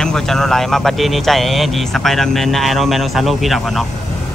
မ်ကိုကျွန်တော်လာရင်မှဘတ်တေးနေကြရင်ဒီစပိုင်ဒါမန်နဲ့အိုင်ရောမန်ကိုဆက်လုပ်ပြီးတာပေါ့နော်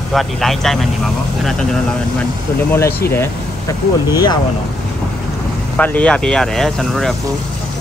သူကဒီ line ကြိုက်မှနေမှာပေါ့အဲ့ဒါကြောင့်ကျွန်တော်လာတယ်ဒီမှာသူလီမိုလည်းရှိတယ်တစ်ခု400ပေါ့နော်ပတ်400ပေးရတယ်ကျွန်တော်တို့လည်းအခု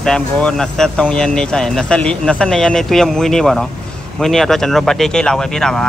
တမ်ကို23ရက်နေ့ကျရင်24 22ရက်နေ့သူရဲ့မွေးနေ့ပေါ့နော်မွေးနေ့အတွက်ကျွန်တော်တို့ဘတ်တေးကိတ်လာဝယ်ပေးတာပါ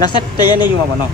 21ရက်နေ့ယူမှာပေါ့နော်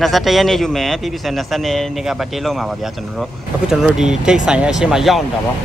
21ရက်နေ့ယူမယ်ပြီးပြီဆိုရင်20နေ့ကဘတ်တေးလုံးမှာပါဗျာကျွန်တော်တို့အခုကျွန်တော်တို့ဒီကိတ်ဆိုင်ရဲ့အရှင်းမှာရောက်နေတာပေါ့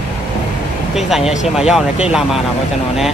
ကိတ်ဆိုင်ရဲ့အရှင်းမှာရောက်နေကိတ်လာမှာတာပေါ့ကျွန်တော်နဲ့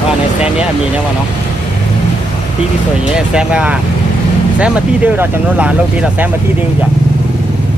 ဟိုကနေဆမ်ရဲ့အမြင်နဲ့ပေါ့နော်ပြီးပြီဆိုရင်ဆမ်ကဆမ်မတိသေးတော့ကျွန်တော်လာလုပ်သေးတာဆမ်မတိသေးဘူးဗျ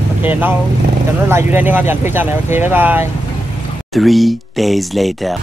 โอเคနောက်ကျွန်တော်လာယူတဲ့နေ့မှပြန်တွေ့ကြမယ်โอเคဘိုင်ဘိုင် Three days later.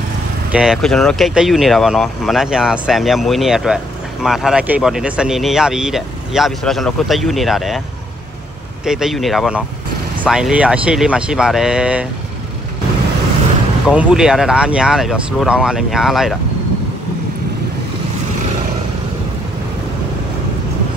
ကဲအခုကျွန်တော်တို့ကိတ်တက်ယူနေတာပေါ့နော်မနက်ဖြန်ဆမ်မြတ်မွေးနေ့အတွက်မှာထားတဲ့ကိတ်ပေါ်ဒီနေ့စနေနေ့ရပြီတဲ့ရပြီဆိုတော့ကျွန်တော်ကိုတက်ယူနေတာတဲ့ကိတ်တက်ယူနေတာပေါ့နော်ဆိုင်လေးရအရှိလေးမှရှိပါတယ် ကုန်းဘူးလေးရတဲ့ဒါအများတယ်ပြော slow down ကလည်းများလိုက်တာ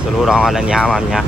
slow down ကလည်းများမှများ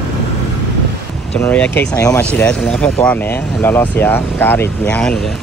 ကျွန်တော်တို့ရဲ့ကိတ်ဆိုင်ဟောမှာရှိတယ်ကျွန်တော်အဖက်သွားမယ်လောလောဆရာကားတွေများနေတယ်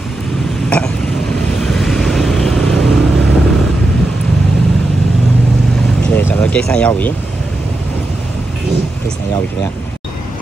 ကဲကျွန်တော်ကိစ္စရောက်ပြီကိစ္စရောက်ပြီခင်ဗျာ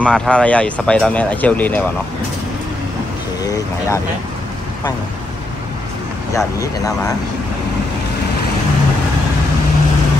မှာထားရရည်စပိုက်ဒါမန်အကျုပ်လေးနဲ့ပါနော်โอเคငါရပြီဖိုင် ရပြီဒီနားမှာ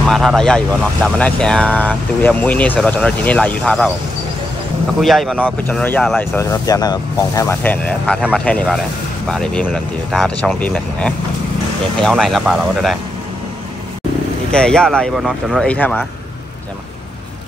မှာထားတာရပြီပေါ့နော်ဒါမနက်ဖြန်သူရဲ့မွေးနေ့ဆိုတော့ကျွန်တော်ဒီနေ့လာယူထားတာပေါ့အခုရပြီပေါ့နော်အခုကျွန်တော်ရလိုက်ဆိုတော့ကျွန်တော်ပြန်တော့ပုံထဲမှာထည့်နေတယ်ဖာထဲမှာထည့်နေပါတယ်ပါလေပေးမလို့မသိဘူးဒါတစ်ချောင်းပေးမယ်ခင်ဗျာပြန်ဖျောင်းနိုင်လားပါတော့တတိုင်းဒီကဲရလာပြီပေါ့နော်ကျွန်တော်တို့အိတ်ထဲမှာကျမ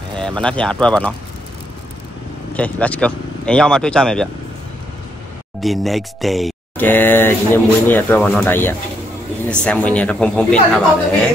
အဲမနက်ဖြန်အတွက်ပါနော် Okay let's go အိမ်ရောက်မှတွေ့ကြမယ်ဗျ The next day. ကဲဒီနေ့မွေးနေ့အတွက်ပါနော်ဒါကြီးကဒီနေ့ဆမ်မွေးနေ့တော့ဖုံဖုံပင်းထားပါတယ်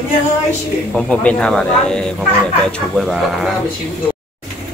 ဖုံဖုံပင်းထားပါတယ်ဖုံဖုံလည်းပဲချိုးပွဲပါ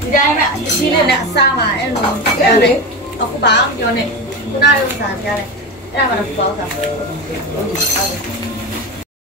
ဒီတိုင်းကဒီလေးနဲ့အစားမှာအဲ့လိုအဲ့လေအခုပါပြောနေခုနကစားပြရတယ်အဲ့ဒါမှတော့ပေါ့စား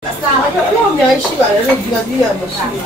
အစားအတော့အများကြီးရှိပါတယ်လို့ဒီကဒီကမရှိဘူ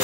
း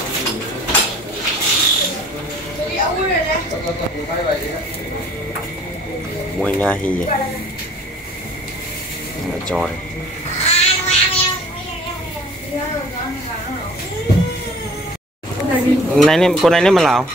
môi nga hi vậy. Là tròn con này nên con này nên mà lão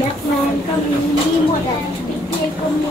Batman có mua đặt cái con mua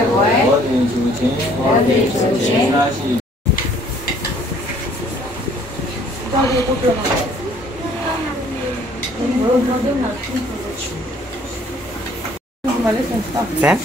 为为我的主情，我的主情，那是。到底不准吗？Sam?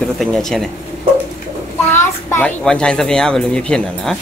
Tụi tình nhà trên này Quanh chanh ra phía áo về lùm như phiền à, rồi nữa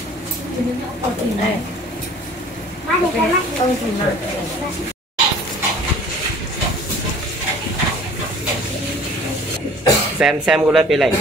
xem same को ले पे लाई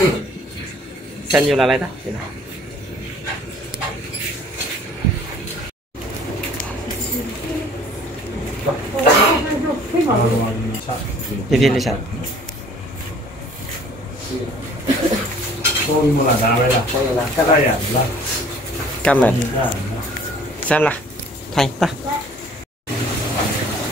सेम जो लाई था चलो đi đi đi sao cam này. Xem là thành ta.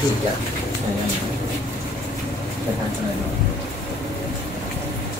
Thank you. Đây hai cái này rồi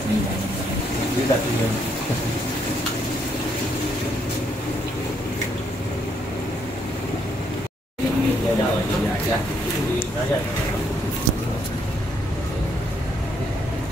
Nhìn này Dưới đặt đi lên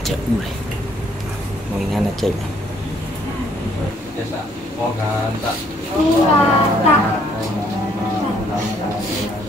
chậm này mọi ngàn là chậm Hãy không bỏ lỡ những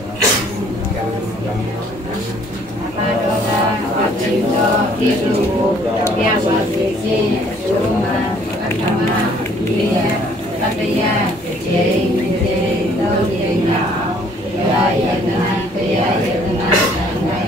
Madonna, Patrizio, Gesù, abbiamo Gesù, Giuma, Akama, Dia, Patria, Jeng, Jeng, Dong, Jeng, Nao, Ya, Tenang, Ya, Tenang,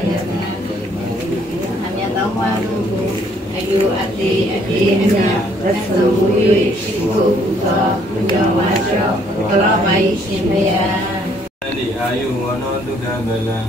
Ya, Tenang, Hanya Tawa, Lugu, Ayu, Ati, Ati, Hanya, Rasu, Yui, toh Kuto, Kunjong, Wasyo, ဒုက္ခဗလံ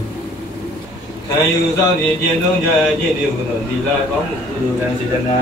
ခံယူဆောင်နေကျင့်သုံးကြအကျင့်ဒီဟုသောသီလကောင်းမှုကုသိုလ်ကံစေတနာ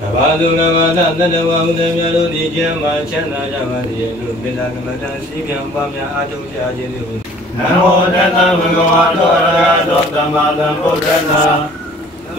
ကဘာသူကဘာသတတဝဟုသေမြတ်တို့ဒီကျမ်းမှာချမ်းသာကြပါစေလို့မေတ္တာကမ္မထံစီကံပါများအားထုတ်ကြခြင်းဒီဟုနမောတတဗုဒ္ဓဝါဒောရဟတောသမ္မာသမ္ဗုဒ္ဓတ္တ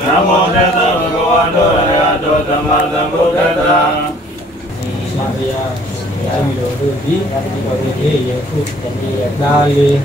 နမောတတဗုဒ္ဓဝါဒောရဟတောသမ္မာသမ္ဗုဒ္ဓတ္တသာဗျာ အဲဒီလိုတို့ဒီအဲဒီလိုဒီရေခုတနည်းဒါလေး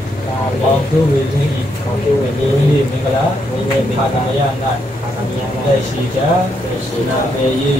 ပေါင်းသူဝေခြင်းဤပေါင်းသူဝေခြင်းဤမင်္ဂလာဝိနည်းခါသမယနာခါသမယနာလက်ရှိကြလက်ရှိနာပေရီ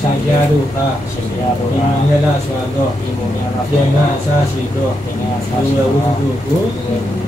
ဆံပြတို့အားရှင်ပြတို့အားဒီမင်္ဂလာစွာသောဒီမင်္ဂလာပြန်နာအစားရှိသောပညာစာဝဝုဒ္ဓကို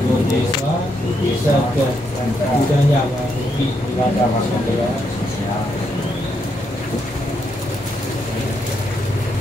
ဘုရားစွာဒီစက်ကဒီကံရပါသည်ဒီကံကြပါရှင်ဗျာ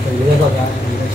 ဒီလိုတော့ကြားနေတယ်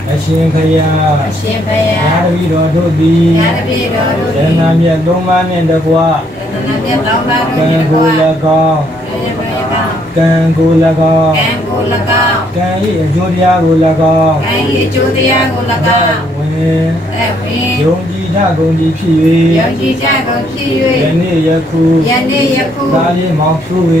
အ ရှင်ခရာအရှင်ဘုအာရားရဝီတော်တို့သည်ညာတပိတော်တို့ဇေနာမြတ်သုံးပါးနှင့်တကွာသနာမြတ်တော်ပါကံတို့ကိုကို၎င်းရေပရေပါကံကို၎င်းကံကို၎င်းကံ၏အကျိုးတရားကို၎င်းကံ၏အကျိုးတရားကို၎င်းဝင်အဲဝိယုံကြည် ထကုန်သည်ဖြစ်၍ယုံကြည်ကြကုန်ဖြစ်၍ယနေ့ယခုယနေ့ယခုသာလေးမောင်ဖြူဝေ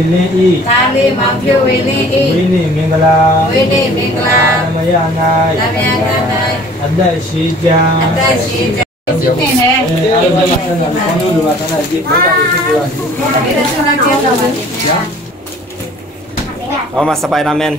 လင်းဤသာလေးမောင်ဖြူဝေလင်းဤဝိနေမင်္ဂလာဝိနေမင်္ဂလာသမယ၌သမယ၌အသက်ရှိကြအသက်ရှိကြဖြစ်နေတယ်။အဲဒီမှာကျွန်တော်တို့ကသာသနာ့ရေးပတ်သက်ပြီးပြောတာ။ဒီလိုဆိုတော့ကျောင်းတော်မှာ။ဟောမှာစပိုင်ဒါမန်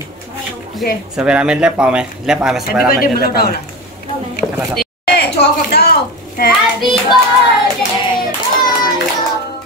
။စပိုင်ဒါမန်လက်ပါမယ်။လက်ပါမယ်စပိုင်ဒါမန်လက်ပါမယ်။ဟုတ်မယ်။ချောကပ်တော့ Happy birthday, Polo.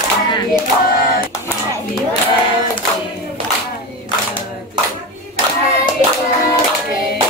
Happy birthday. Happy birthday. Happy birthday.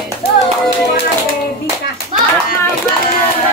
Happy birthday.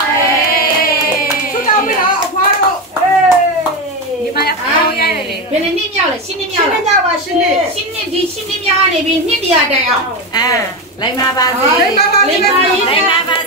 Ini miao lah, sini miao lah. Sini miao lah, sini. Sini di sini miao ni, ni dia ada yang. Ah, lain apa? Lain apa? Lain apa?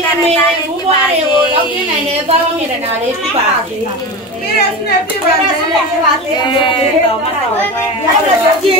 mira, mira, muy bueno. Okay, na ne ba mira na de tu ba. Mira, es una piba de la que va a tener. Toma, toma. Ya lo que sí.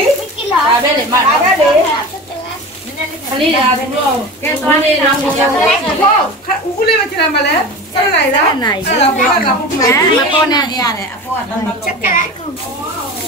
A ver, hermano. A ver. Ali ya bro. Ke to ni na mo ya. Wow, u le ma tira male. Sa nai la. Nai. La po la po. Ma po na ya le. Apo ta ma. Chocolate.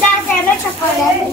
Da da ma chocolate.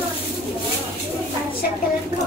Chocolate.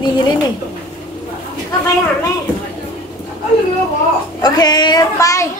Ni ni ni. Ok, bye.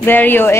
Very well.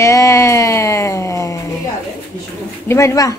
Đi mày đi mà.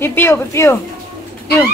Piu piu piu. Piu.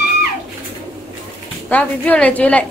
Ta piu piu lại chơi lại.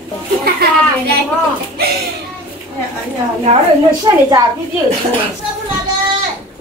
နေပိုက်ထားတော့လေစေးဆိုင်ကလေ Di ba chai ko? Very yo eh. ဒီမှာဒီမှာပြပြပြပြပြဒါပြပြလေကျွေးလိုက်ညာတော့လက်ဆက်နေကြပြည့်ပြည့်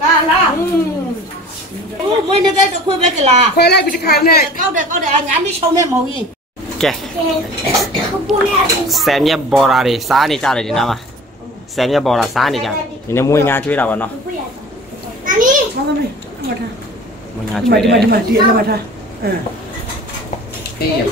လာလာဦးမင်းတဲ့ခွေးပဲကလားခွဲလိုက်ပြီးတစ်ခါနဲ့ကောက်တယ်ကောက်တယ်ညာနေရှုံနေမဟုတ်ရင်ကဲ Kupuli atin ဆယ်မြက်ဘော်ဒါတွေစားနေကြတယ်ဒီနားမှာဆယ်မြက်ဘော်ဒါစားနေကြတယ်ဒီနေ့မွေးငါကျွေးတာပါနော် Nani? မွေးငါဒီကျွေးမှာတဒီယ်မှာဒီမှာဒီအမထားအင်း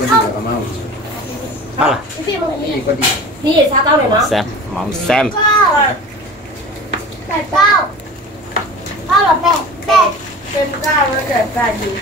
ဟာလား Ni sa tao này nó. ဆမ်မောင်ဆမ် Con. Tại tao. Tao là bè. Bè. mong xem. Hãy subscribe cho kênh Ghiền Mì Gõ Để không bỏ